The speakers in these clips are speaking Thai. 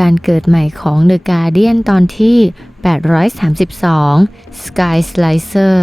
การเกิดใหม่ของ The Guardian ตอนที่ 832 Sky Slicer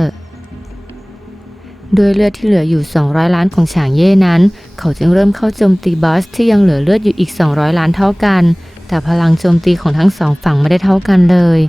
ด้วยเลือดที่เหลืออยู่ 200 ล้านของฉางเย่นั้น เขาจึงเริ่มเข้าโจมตีบอสที่ยังเหลือเลือดอยู่อีก 200 ล้านเท่ากัน แต่พลังโจมตีของทั้งสองฝั่งไม่ได้เท่ากันเลย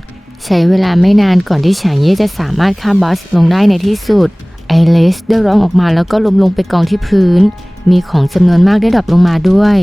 ใช้เวลาไม่นานก่อนที่ฉางเย่จะสามารถฆ่าบอสลงได้ในที่สุด ไอเลสได้ร้องออกมาแล้วก็ล้มลงไปกองที่พื้น มีของจำนวนมากได้ดรอปลงมาด้วย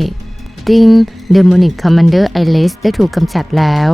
ติง Demonic Commander i l e s ได้ถูกกำจัดแล้ว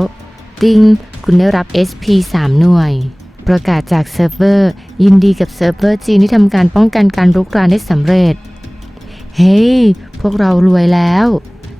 ติงคุณได้รับ SP 3 หน่วย ประกาศจากเซิร์ฟเวอร์ ยินดีกับเซิร์ฟเวอร์จีนที่ทำการป้องกันการรุกรานได้สำเร็จ เฮ้ยพวกเรารวยแล้ว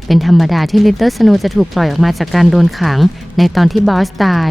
เป็นธรรมดาที่ลิตเติ้ลสโนจะถูกปล่อยออกมาจากการโดนขังในตอนที่บอสตาย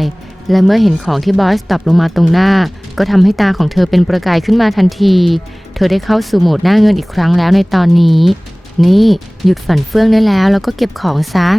และเมื่อเห็นของที่บอสตอบลงมาตรงหน้า ก็ทำให้ตาของเธอเป็นประกายขึ้นมาทันที เธอได้เข้าสู่โหมดหน้าเงินอีกครั้งแล้วในตอนนี้ นี่หยุดฝันเฟื่องได้แล้ว แล้วก็เก็บของซะ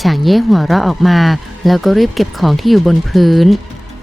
ฉางเย่หัวเราะออกมา แล้วก็รีบเก็บของที่อยู่บนพื้น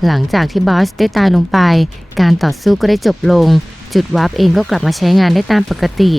หลังจากที่บอสได้ตายลงไป การต่อสู้ก็ได้จบลง จุดวาร์ปเองก็กลับมาใช้งานได้ตามปกติ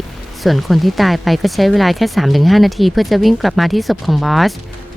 ส่วนคนที่ตายไปก็ใช้เวลาแค่ 3-5 นาที เพื่อจะวิ่งกลับมาที่ศพของบอส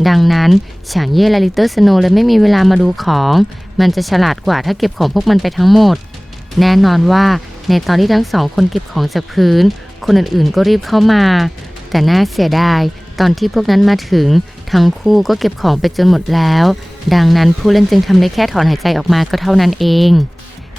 ดังนั้นฉางเย่และลิตเติ้ลสโนเลยไม่มีเวลามาดูของ มันจะฉลาดกว่าถ้าเก็บของพวกมันไปทั้งหมด แน่นอนว่าในตอนที่ทั้งสองคนเก็บของจากพื้น คนอื่นๆก็รีบเข้ามา แต่น่าเสียดาย ตอนที่พวกนั้นมาถึง ทั้งคู่ก็เก็บของไปจนหมดแล้ว ดังนั้นผู้เล่นจึงทำได้แค่ถอนหายใจออกมาก็เท่านั้นเอง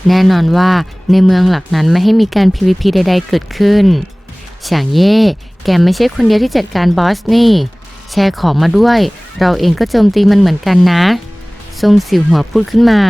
แน่นอนว่าในเมืองหลักนั้นไม่ให้มีการ PVP ใด ๆ เกิดขึ้นฉางเย่ แกไม่ใช่คนเดียวที่จัดการบอสนี่ แชร์ของมาด้วย เราเองก็โจมตีมันเหมือนกันนะทรงสิวหัวพูดขึ้นมา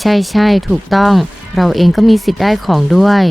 ใช่ใช่ถูกต้อง เราเองก็มีสิทธิ์ได้ของด้วย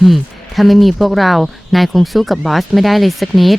หึม ถ้าไม่มีพวกเรา นายคงสู้กับบอสไม่ได้เลยสักนิด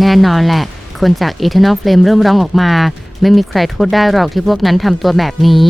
แน่นอนแหละ คนจาก Eternal Flame เริ่มร้องออกมา ไม่มีใครโทษได้หรอกที่พวกนั้นทำตัวแบบนี้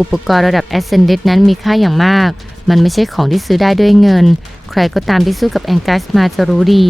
อุปกรณ์ระดับ Ascended นั้นมีค่าอย่างมาก มันไม่ใช่ของที่ซื้อได้ด้วยเงิน ใครก็ตามที่สู้กับแองกัสมาจะรู้ดี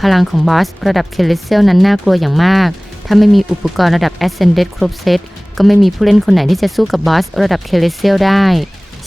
พลังของบอสระดับเคเลเซียลนั้นน่ากลัวอย่างมาก ถ้าไม่มีอุปกรณ์ระดับ Ascended ครบเซตก็ไม่มีผู้เล่นคนไหนที่จะสู้กับบอสระดับเคเลเซียลได้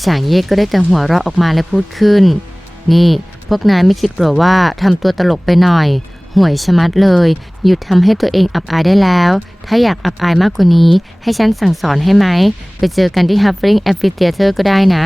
ฉางเย่ก็ได้แต่หัวเราะออกมาและพูดขึ้น นี่ พวกนายไม่คิดหรอว่าทำตัวตลกไปหน่อยห่วยชะมัดเลย หยุดทำให้ตัวเองอับอายได้แล้ว ถ้าอยากอับอายมากกว่านี้ ให้ฉันสั่งสอนให้ไหม ไปเจอกันที่ Huffling Amphitheater ก็ได้นะ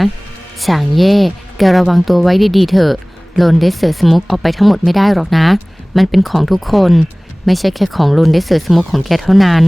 ฉางเย่แกระวังตัวไว้ดีๆเถอะโลนเดสเซอร์สมุกเอาไปทั้งหมดไม่ได้หรอกนะ มันเป็นของทุกคน ไม่ใช่แค่ของโลนเดสเซอร์สมุกของแกเท่านั้น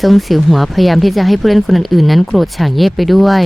ทรงสิวหัวพยายามที่จะให้ผู้เล่นคนอื่นๆนั้นโกรธฉางเย่ไปด้วย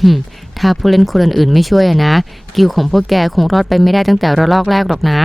หึ ถ้าผู้เล่นคนอื่นๆไม่ช่วยอะนะ กิลของพวกแกคงรอดไปไม่ได้ตั้งแต่ระลอกแรกหรอกนะ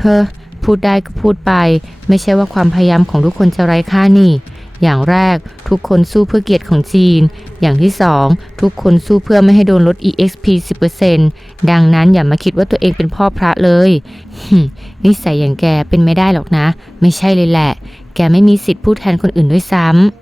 เฮ้อพูดได้ก็พูดไป ไม่ใช่ว่าความพยายามของทุกคนจะไร้ค่านี่ อย่างแรกทุกคนสู้เพื่อเกียรติของจีน อย่างที่สองทุกคนสู้เพื่อไม่ให้โดนลด EXP 10%ดังนั้นอย่ามาคิดว่าตัวเองเป็นพ่อพระเลยนิสัยอย่างแกเป็นไม่ได้หรอกนะ ไม่ใช่เลยแหละ แกไม่มีสิทธิ์พูดแทนคนอื่นด้วยซ้ำ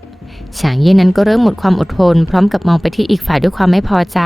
ฉางเย่นั้นก็เริ่มหมดความอดทน พร้อมกับมองไปที่อีกฝ่ายด้วยความไม่พอใจ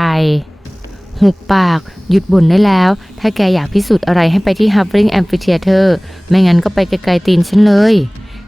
หุบปากหยุดบ่นได้แล้ว ถ้าแกอยากพิสูจน์อะไรให้ไปที่ Hovering Amphitheater ไม่งั้นก็ไปไกลๆตีนฉันเลย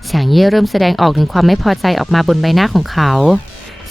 ฉางเย่เริ่มแสดงออกถึงความไม่พอใจออกมาบนใบหน้าของเขา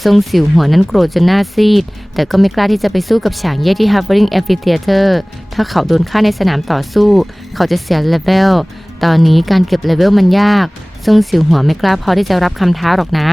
ทรงสิวหัวนั้นโกรธจนหน้าซีด แต่ก็ไม่กล้าที่จะไปสู้กับฉางเย่ที่ Hovering Amphitheater ถ้าเขาโดนฆ่าในสนามต่อสู้ เขาจะเสียเลเวล ตอนนี้การเก็บเลเวลมันยาก ทรงสิวหัวไม่กล้าพอที่จะรับคำท้าหรอกนะ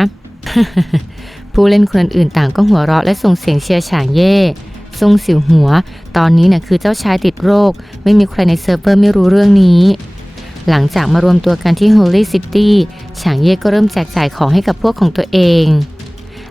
ผู้เล่นคนอื่นต่างก็หัวเราะและส่งเสียงเชียร์ฉางเย่ทรงสิวหัว ตอนนี้เนี่ยคือเจ้าชายติดโรค ไม่มีใครในเซิร์ฟเวอร์ไม่รู้เรื่องนี้ หลังจากมารวมตัวกันที่ Holy City ฉางเย่ก็เริ่มแจกจ่ายของให้กับพวกของตัวเอง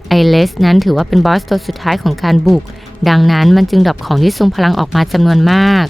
ไอเลสนั้นถือว่าเป็นบอสตัวสุดท้ายของการบุก ดังนั้นมันจึงดรอปของที่ทรงพลังออกมาจำนวนมาก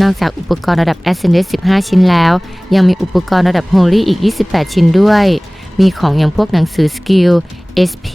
นอกจากอุปกรณ์ระดับ Ascended 15 ชิ้นแล้ว ยังมีอุปกรณ์ระดับ Holy อีก 28 ชิ้นด้วย มีของอย่างพวกหนังสือสกิล SP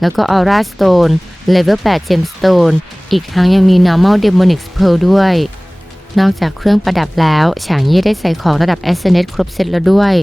แล้วก็ Aura Stone Level 8 Gemstone อีกทั้งยังมี Normal Demonic Pearl ด้วย นอกจากเครื่องประดับแล้ว ฉางเย่ได้ใส่ของระดับ a s c e n d ครบเซตแล้วด้วย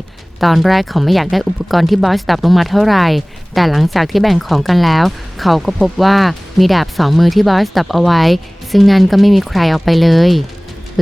ตอนแรกเขาไม่อยากได้อุปกรณ์ที่บอสดับลงมาเท่าไหร่ แต่หลังจากที่แบ่งของกันแล้ว เขาก็พบว่ามีดาบสองมือที่บอสดับเอาไว้ ซึ่งนั่นก็ไม่มีใครเอาไปเลย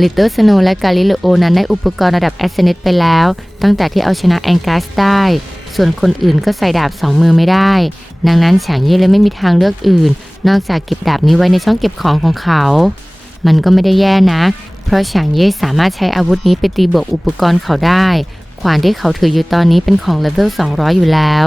ลิตเติ้ลสโนและกาลิเลโอนั้นได้อุปกรณ์ระดับ Ascended ไปแล้ว ตั้งแต่ที่เอาชนะแองกัสได้ ส่วนคนอื่นก็ใส่ดาบสองมือไม่ได้ ดังนั้นฉางเย่เลยไม่มีทางเลือกอื่น นอกจากเก็บดาบนี้ไว้ในช่องเก็บของของเขา มันก็ไม่ได้แย่นะ เพราะฉางเย่สามารถใช้อาวุธนี้ไปตีบวกอุปกรณ์เขาได้ ขวานที่เขาถืออยู่ตอนนี้เป็นของเลเวล200 อยู่แล้ว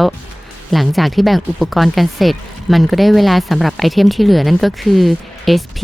หลังจากที่แบ่งอุปกรณ์กันเสร็จ มันก็ได้เวลาสำหรับไอเทมที่เหลือนั่นก็คือ SP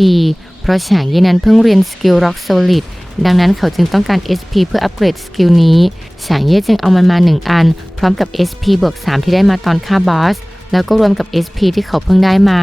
เพราะฉางเย่นั้นเพิ่งเรียนสกิล Rock Solid ดังนั้นเขาจึงต้องการ SP เพื่ออัปเกรดสกิลนี้ ฉางเย่จึงเอามันมา 1 อัน พร้อมกับ SP บวก 3 ที่ได้มาตอนฆ่าบอส แล้วก็รวมกับ SP ที่เขาเพิ่งได้มา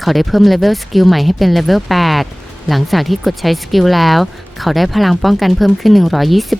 เขาได้เพิ่มเลเวลสกิลใหม่ให้เป็นเลเวล8 หลังจากที่กดใช้สกิลแล้ว เขาได้พลังป้องกันเพิ่มขึ้น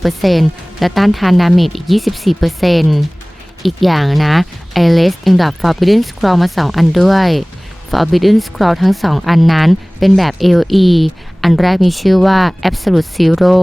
120%และต้านทานดาเมจอีก 24% อีกอย่างนะไอเลสยังดรอป Forbidden Scroll มา 2 อันด้วย Forbidden Scroll ทั้ง 2 อันนั้นเป็นแบบ AoE อันแรกมีชื่อว่า Absolute Zero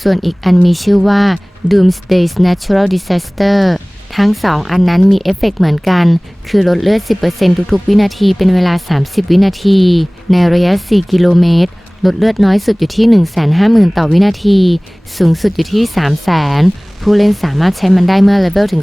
ส่วนอีกอันมีชื่อว่า Doomsday Natural Disaster ทั้ง 2 อันนั้นมีเอฟเฟกต์เหมือนกัน คือลดเลือด 10%ทุกๆ วินาทีเป็นเวลา 30 วินาที ในระยะ 4 กิโลเมตร ลดเลือดน้อยสุดอยู่ที่ 150,000 ต่อวินาที สูงสุดอยู่ที่ 300,000 ผู้เล่นสามารถใช้มันได้เมื่อเลเวลถึง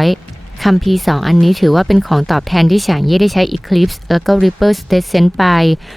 200คัมภีร์2อันนี้ถือว่าเป็นของตอบแทนที่ฉางเย่ได้ใช้ Eclipse แล้วก็ Reaper State s e n ไป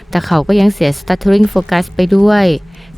แต่เขาก็ยังเสีย Stuttering Focus ไปด้วย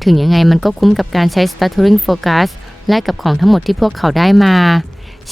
ถึงยังไงมันก็คุ้มกับการใช้ Stuttering Focus แลกกับของทั้งหมดที่พวกเขาได้มา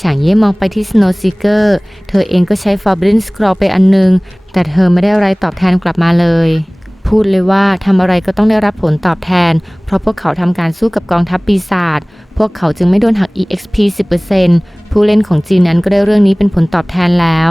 ฉางเย่มองไปที่ Snow Seeker เธอเองก็ใช้ Forbidden Scroll ไปอันนึง แต่เธอไม่ได้อะไรตอบแทนกลับมาเลย พูดเลยว่าทำอะไรก็ต้องได้รับผลตอบแทน เพราะพวกเขาทำการสู้กับกองทัพปีศาจ พวกเขาจึงไม่โดนหัก EXP 10%ผู้เล่นของจีนนั้นก็ได้เรื่องนี้เป็นผลตอบแทนแล้ว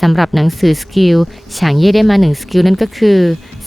สำหรับหนังสือสกิลฉางเย่ได้มาหนึ่งสกิลนั่นก็คือ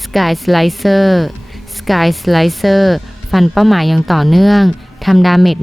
Sky Slicer Sky Slicer ฟันเป้าหมายอย่างต่อเนื่องทำดาเมจ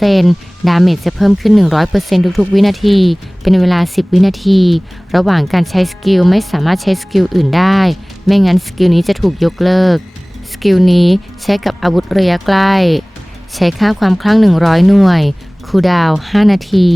100% ดาเมจจะเพิ่มขึ้น 100%ทุกๆ วินาที เป็นเวลา 10 วินาที ระหว่างการใช้สกิลไม่สามารถใช้สกิลอื่นได้ ไม่งั้นสกิลนี้จะถูกยกเลิก สกิลนี้ใช้กับอาวุธระยะใกล้ ใช้ค่าความคลั่ง 100 หน่วย คูดาว 5 นาที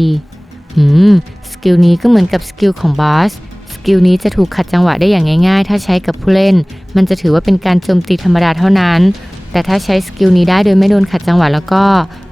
หืม สกิลนี้ก็เหมือนกับสกิลของบอส สกิลนี้จะถูกขัดจังหวะได้อย่างง่าย ๆ ถ้าใช้กับผู้เล่น มันจะถือว่าเป็นการโจมตีธรรมดาเท่านั้น แต่ถ้าใช้สกิลนี้ได้โดยไม่โดนขัดจังหวะแล้วก็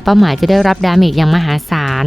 เป้าหมายจะได้รับดาเมจอย่างมหาศาล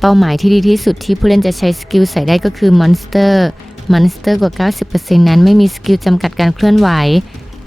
เป้าหมายที่ดีที่สุดที่ผู้เล่นจะใช้สกิลใส่ได้ก็คือมอนสเตอร์ มอนสเตอร์กว่า 90%นั้นไม่มีสกิลจำกัดการเคลื่อนไหว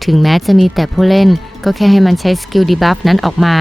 ถึงแม้จะมีแต่ผู้เล่น ก็แค่ให้มันใช้สกิลดีบัฟนั้นออกมา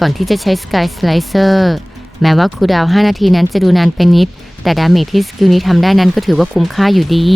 ก่อนที่จะใช้สกายสไลเซอร์แม้ว่าคูดาว 5 นาทีนั้นจะดูนานไปนิด แต่ดาเมจที่สกิลนี้ทำได้นั้นก็ถือว่าคุ้มค่าอยู่ดี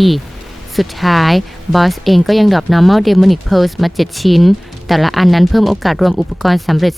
สุดท้าย บอสเองก็ยังดรอป normal demonic pearls มา 7 ชิ้น แต่ละอันนั้นเพิ่มโอกาสรวมอุปกรณ์สำเร็จ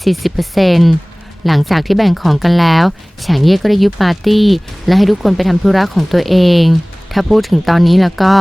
40%หลังจากที่แบ่งของกันแล้วฉางเย่ก็ได้ยุบปาร์ตี้ และให้ทุกคนไปทำธุระของตัวเอง ถ้าพูดถึงตอนนี้แล้วก็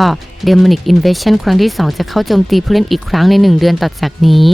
Demonic Invasion ครั้งที่ 2 จะเข้าโจมตีผู้เล่นอีกครั้งใน 1 เดือนต่อจากนี้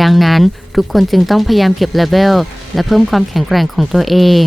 ดังนั้นทุกคนจึงต้องพยายามเก็บเลเวลและเพิ่มความแข็งแกร่งของตัวเอง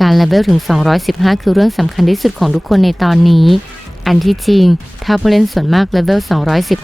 การเลเวลถึง 215 คือเรื่องสำคัญที่สุดของทุกคนในตอนนี้ อันที่จริง ถ้าผู้เล่นส่วนมากเลเวล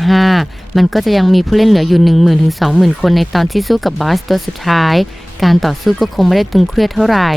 215 มันก็จะยังมีผู้เล่นเหลืออยู่ 10,000ถึง20,000 คนในตอนที่สู้กับบอสตัวสุดท้าย การต่อสู้ก็คงไม่ได้ตึงเครียดเท่าไหร่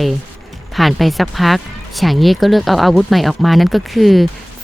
ผ่านไปสักพัก ฉางเย่ก็เลือกเอาอาวุธใหม่ออกมานั่นก็คือ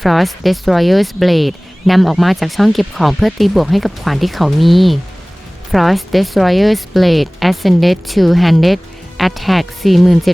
Frost Destroyer's Blade นำออกมาจากช่องเก็บของเพื่อตีบวกให้กับขวานที่เขามี Frost Destroyer's Blade Ascended Two-Handed Attack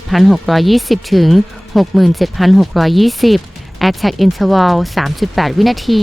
47,620 ถึง 67,620 Attack Interval 3.8 วินาที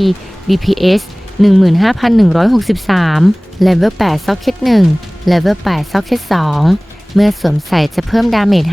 DPS 15,163 Level 8 Socket 1 Level 8 Socket 2 เมื่อสวมใส่จะเพิ่มดาเมจ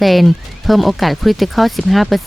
50%เพิ่มโอกาส Critical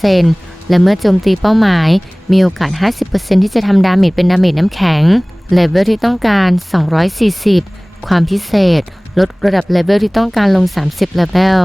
15%และเมื่อโจมตีเป้าหมาย มีโอกาส 50%ที่จะทำดาเมจเป็นดาเมจน้ำแข็ง เลเวลที่ต้องการ 240 ความพิเศษ ลดระดับเลเวลที่ต้องการลง 30เลเวล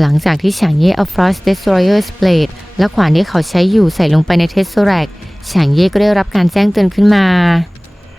หลังจากที่ฉางเย่เอา Frost Destroyer's Blade และขวานที่เขาใช้อยู่ใส่ลงไปใน Tesseract ฉางเย่ก็ได้รับการแจ้งเตือนขึ้นมา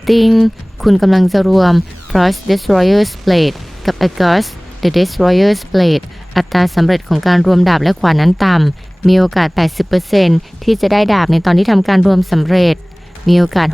ติง คุณกำลังจะรวม Frost Destroyer Blade กับ August The Destroyer Blade อัตราสำเร็จของการรวมดาบและขวานนั้นต่ำ มีโอกาส 80%ที่จะได้ดาบในตอนที่ทำการรวมสำเร็จ มีโอกาส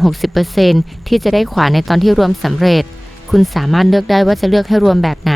60%ที่จะได้ขวานในตอนที่รวมสำเร็จ คุณสามารถเลือกได้ว่าจะเลือกให้รวมแบบไหน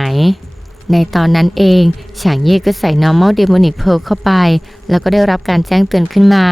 ในตอนนั้นเองฉางเย่ก็ใส่ normal demonic pearl เข้าไป แล้วก็ได้รับการแจ้งเตือนขึ้นมา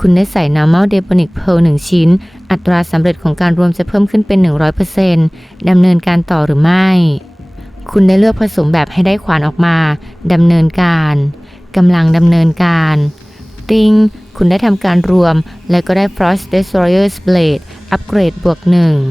คุณได้ใส่ normal demonic pearl 1 ชิ้น อัตราสำเร็จของการรวมจะเพิ่มขึ้นเป็น 100%ดำเนินการต่อหรือไม่ คุณได้เลือกผสมแบบให้ได้ขวานออกมาดำเนินการกำลังดำเนินการ ติงคุณได้ทำการรวม และก็ได้ Frost destroyer Blade อัปเกรดบวก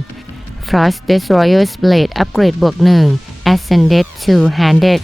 1 Frost destroyer Blade อัปเกรดบวก1 Ascended to handed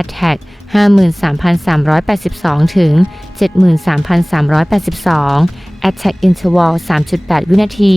Attack 53,382 ถึง 73,382 Attack Interval 3.8 วินาที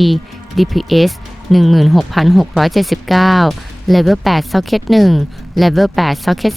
DPS 16,679 Level 8 Socket 1 Level 8 Socket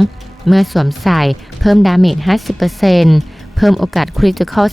2 เมื่อสวมใส่เพิ่มดาเมจ 50%เพิ่มโอกาส Critical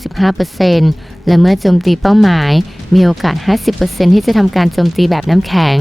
15%และเมื่อโจมตีเป้าหมาย มีโอกาส 50%ที่จะทำการโจมตีแบบน้ำแข็ง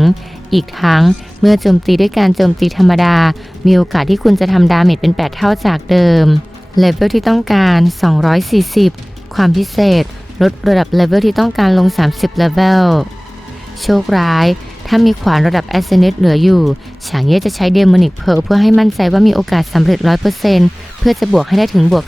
อีกทั้งเมื่อโจมตีด้วยการโจมตีธรรมดา มีโอกาสที่คุณจะทำดาเมจเป็น 8 เท่าจากเดิม เลเวลที่ต้องการ 240 ความพิเศษ ลดระดับเลเวลที่ต้องการลง 30 เลเวล โชคร้าย ถ้ามีขวานระดับแอสเซเนตเหลืออยู่ ฉางเย่จะใช้เดมอนิกเพลเพื่อให้มั่นใจว่ามีโอกาสสำเร็จ 100%เพื่อจะบวกให้ได้ถึงบวก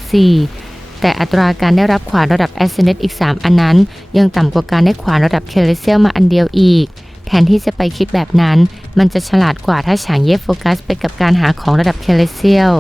4แต่อัตราการได้รับขวานระดับแอสเซเนตอีก 3 อันนั้น ยังต่ำกว่าการได้ขวานระดับเคเลเซียลมาอันเดียวอีก ทนที่จะไปคิดแบบนั้น มันจะฉลาดกว่าถ้าฉางเย่โฟกัสไปกับการหาของระดับเคเลเซียล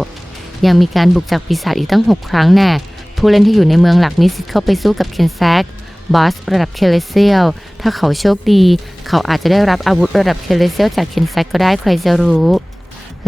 ยังมีการบุกจากปีศาจอีกตั้ง 6 ครั้งแน่ ผู้เล่นที่อยู่ในเมืองหลักมีสิทธิ์เข้าไปสู้กับเคนแซกบอสระดับเคเลเซียล ถ้าเขาโชคดี เขาอาจจะได้รับอาวุธระดับเคเลเซียลจากเคนแซกก็ได้ใครจะรู้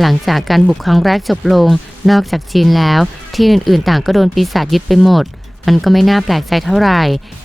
หลังจากการบุกครั้งแรกจบลง นอกจากจีนแล้ว ที่อื่นๆ ต่างก็โดนปีศาจยึดไปหมด มันก็ไม่น่าแปลกใจเท่าไหร่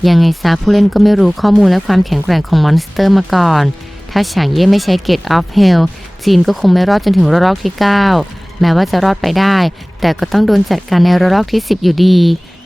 ยังไงซะผู้เล่นก็ไม่รู้ข้อมูลและความแข็งแกร่งของมอนสเตอร์มาก่อน ถ้าฉางเย่ไม่ใช้เกตออฟเฮลจีนก็คงไม่รอดจนถึงระลอกที่ 9 แม้ว่าจะรอดไปได้ แต่ก็ต้องโดนจัดการในระลอกที่ 10 อยู่ดี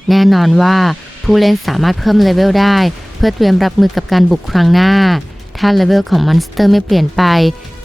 แน่นอนว่าผู้เล่นสามารถเพิ่มเลเวลได้ เพื่อเตรียมรับมือกับการบุกครั้งหน้า ถ้าเลเวลของมอนสเตอร์ไม่เปลี่ยนไป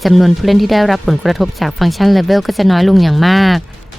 จำนวนผู้เล่นที่ได้รับผลกระทบจากฟังก์ชันเลเวลก็จะน้อยลงอย่างมาก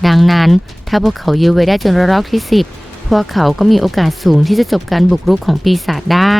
ดังนั้น ถ้าพวกเขายื้อไว้ได้จนระลอกที่ 10 พวกเขาก็มีโอกาสสูงที่จะจบการบุกรุกของปีศาจได้